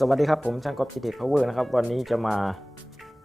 สวัสดีครับผมช่างกอล์ฟจีเด็กพาวเวอร์นะครับวันนี้จะมา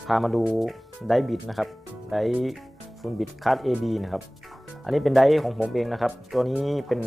พามาดูไดบิดนะครับไดฟูลบิดคาร์ด AB นะครับอันนี้เป็นไดของผมเองนะครับ ตัวนี้เป็น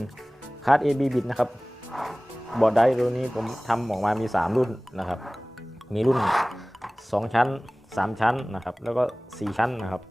คาร์ด AB บิดนะครับบอร์ดไดตัวนี้ผมทำออกมามี 3 รุ่นนะครับ มีรุ่น 2 ชั้น 3 ชั้นนะครับ แล้วก็ 4 ชั้นนะครับ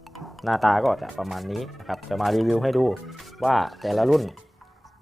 หน้าตาก็จะประมาณนี้นะครับจะมารีวิวให้ดูว่าแต่ละรุ่น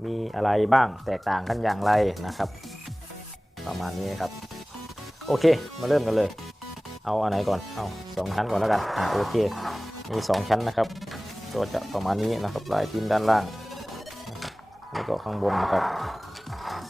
มีอะไรบ้างแตกต่างกันอย่างไรนะครับ ประมาณนี้ครับ โอเค มาเริ่มกันเลย เอาอันไหนก่อน เอาสองชั้นก่อนแล้วกัน อ่าโอเค มีสองชั้นนะครับ ก็จะประมาณนี้นะครับลายพิมพ์ด้านล่าง แล้วก็ข้างบนนะครับ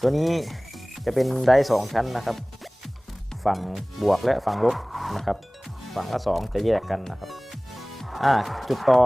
ตัวนี้จะเป็นไดร์สองชั้นนะครับ ฝั่งบวกและฝั่งลบนะครับ ฝั่งละสองจะแยกกันนะครับ อ่า จุดต่อ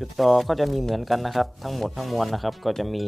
จุดต่อก็จะมีเหมือนกันนะครับ ทั้งหมดทั้งมวลนะครับ ก็จะมี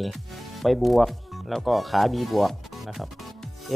ใบบวกแล้วก็ขา B บวกนะครับ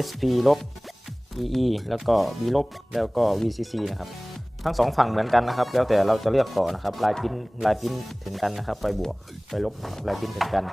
SP ลบ EE แล้วก็ B ลบแล้วก็ VCC นะครับ ทั้งสองฝั่งเหมือนกันนะครับ แล้วแต่เราจะเลือกต่อนะครับลายพิมพ์ลายพิมพ์ถึงกันนะครับไฟบวกไฟลบลายพิมพ์ถึงกัน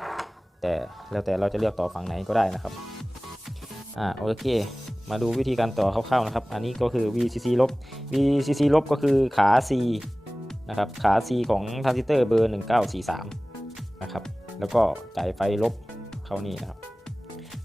แต่แล้วแต่เราจะเลือกต่อฝั่งไหนก็ได้นะครับอ่าโอเค มาดูวิธีการต่อคร่าวๆนะครับ อันนี้ก็คือ VCC ลบ VCC ลบก็คือขา C นะครับขา C ของทรานซิสเตอร์เบอร์ 1943 นะครับ แล้วก็จ่ายไฟลบเข้านี่นะครับ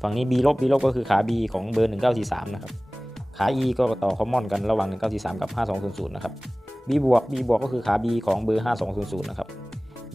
ฝั่งนี้ B ลบ B ลบก็คือขา B ของเบอร์ 1943 นะครับ ขา E ก็ต่อคอมมอนกันระหว่าง 1943 กับ 5200 นะครับ B บวก B บวกก็คือขา B ของเบอร์ 5200 นะครับ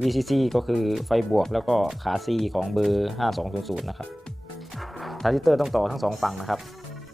VCC ก็คือไฟบวกแล้วก็ขา C ของเบอร์ 5200 นะครับทรานซิสเตอร์ต้องต่อทั้งสองฝั่งนะครับ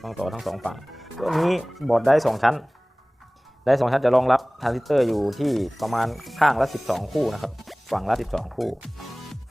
ต้องต่อทั้งสองฝั่ง ตัวนี้บอร์ดได้ 2 ชั้น ได้ 2 ชั้นจะรองรับทรานซิสเตอร์อยู่ที่ประมาณข้างละ 12 คู่นะครับ ฝั่งละ 12 คู่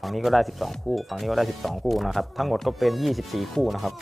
ฝั่งนี้ก็ได้ 12 คู่ ฝั่งนี้ก็ได้ 12 คู่นะครับ ทั้งหมดก็เป็น 24 คู่นะครับ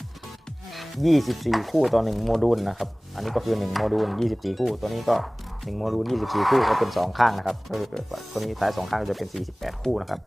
24 คู่ต่อ 1 โมดูลนะครับ อันนี้ก็คือ 1 โมดูล 24 คู่ ตัวนี้ก็ 1 โมดูล 24 คู่ก็เป็น 2 ข้างนะครับก็คือตัวนี้ซ้าย 2 ข้างจะเป็น 48 คู่นะครับ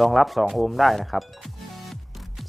รองรับ 2 โอห์มได้นะครับ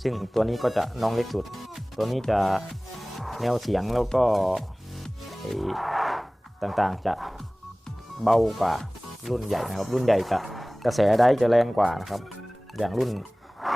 ซึ่งตัวนี้ก็จะน้องเล็กสุด ตัวนี้จะแนวเสียงแล้วก็ต่างๆจะเบากว่ารุ่นใหญ่นะครับ รุ่นใหญ่จะกระแสได้จะแรงกว่านะครับ อย่างรุ่น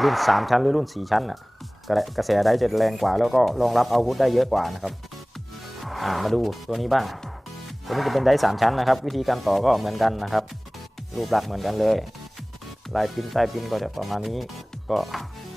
รุ่น 3 ชั้นหรือรุ่น 4 ชั้นอะกระกระแสได้จะแรงกว่า แล้วก็รองรับเอาพุทได้เยอะกว่านะครับอ่ามาดูตัวนี้บ้าง ตัวนี้จะเป็นได้3ชั้นนะครับ วิธีการต่อก็เหมือนกันนะครับ รูปลักษณ์เหมือนกันเลย ลายพิมพ์ใต้พิมพ์ก็จะประมาณนี้ ก็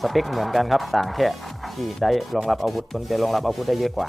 สเปคเหมือนกันครับ ต่างแค่ที่ได้รองรับเอาพุทตัวนี้จะรองรับเอาพุทได้เยอะกว่า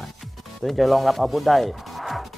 ตัวนี้จะรองรับเอาพุทได้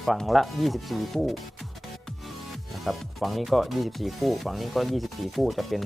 ฝั่งละ 24 คู่นะครับ ฝั่งนี้ก็ 24 คู่ ฝั่งนี้ก็ 24 คู่จะเป็น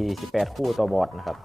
48 คู่ต่อบอร์ดนะครับ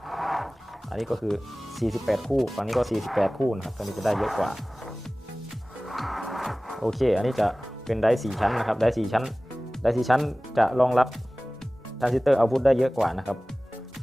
อันนี้ก็คือ 48 คู่ฝั่งนี้ก็ 48 คู่นะครับตัวนี้จะได้เยอะกว่า โอเค อันนี้จะเป็นไดร์4ชั้นนะครับ ไดร์4ชั้น ไดร์4ชั้นจะรองรับทรานซิสเตอร์เอาพุทได้เยอะกว่านะครับ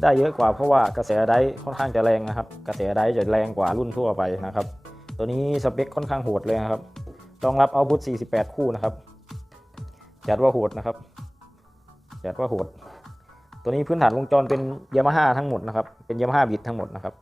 ได้เยอะกว่าเพราะว่ากระแสไดร์ค่อนข้างจะแรงนะครับ กระแสไดร์จะแรงกว่ารุ่นทั่วไปนะครับ ตัวนี้สเปคค่อนข้างโหดเลยนะครับ รองรับเอาพุท48 คู่นะครับจัดว่าโหดนะครับจัดว่าโหด ตัวนี้พื้นฐานวงจรเป็นยามาฮ่าทั้งหมดนะครับ เป็นยามาฮ่าบิดทั้งหมดนะครับ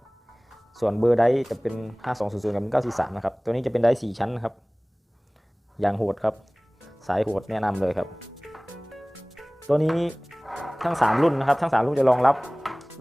ส่วนเบอร์ไดร์จะเป็น 5200กับ943นะครับ ตัวนี้จะเป็นไดร์4ชั้นนะครับ อย่างโหดครับ สายโหดแนะนำเลยครับ ตัวนี้ทั้ง 3 รุ่นนะครับ ทั้ง 3 รุ่นจะรองรับ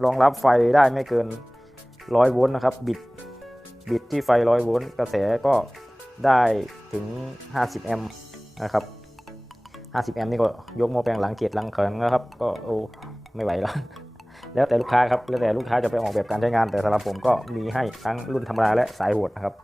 รองรับไฟได้ไม่เกิน 100 โวลต์นะครับ บิด บิดที่ไฟ 100 โวลต์ กระแสก็ได้ถึง 50 แอมป์นะครับ 50 แอมป์นี่ก็ยกโมแปลงหลังเกียรหลังเขินนะครับ ก็โอ้ ไม่ไหวแล้วแล้วแต่ลูกค้าครับแล้วแต่ลูกค้าจะไปออกแบบการใช้งาน แต่สำหรับผมก็มีให้ทั้งรุ่นธรรมดาและสายโหดนะครับ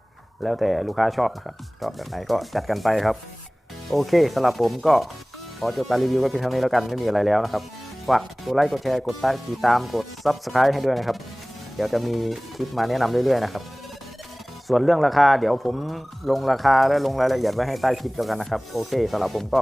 แล้วแต่ลูกค้าชอบนะครับชอบแบบไหนก็จัดกันไปครับ โอเคสำหรับผมก็ขอจบการรีวิวไว้เพียงเท่านี้แล้วกันไม่มีอะไรแล้วนะครับฝากกดไลค์กดแชร์กดติดตามกด Subscribe ให้ด้วยนะครับ เดี๋ยวจะมีคลิปมาแนะนำเรื่อยๆนะครับส่วนเรื่องราคาเดี๋ยวผมลงราคาและลงรายละเอียดไว้ให้ใต้คลิปแล้วกันนะครับ โอเคสำหรับผมก็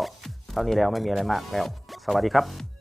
เท่านี้แล้วไม่มีอะไรมากแล้ว สวัสดีครับ